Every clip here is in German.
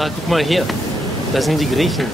Ah, guck mal hier. Das sind die Griechen.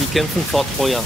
Die kämpfen vor Troja.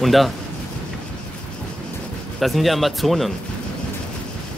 Und da. Das sind die Amazonen.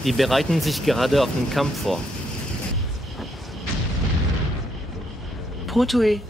Die bereiten sich gerade auf den Kampf vor. Protui,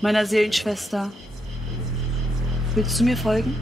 meiner Seelenschwester. Willst du mir folgen?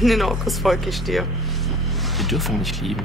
In den Orkus folge ich dir. Wir dürfen nicht lieben.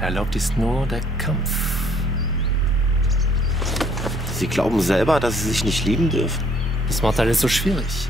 Erlaubt ist nur der Kampf. Sie glauben selber, dass sie sich nicht lieben dürfen? Das macht alles so schwierig.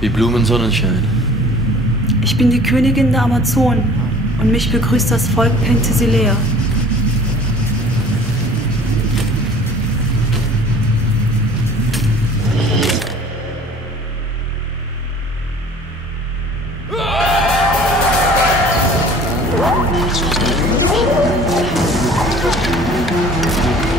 Wie Blumensonnenschein. Ich bin die Königin der Amazonen und mich begrüßt das Volk Penthesilea.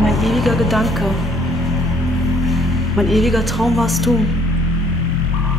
Mein ewiger Gedanke, mein ewiger Traum warst du.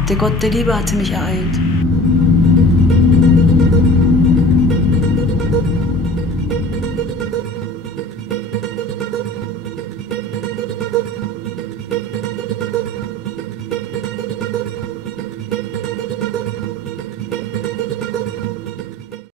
Der Gott der Liebe hatte mich ereilt.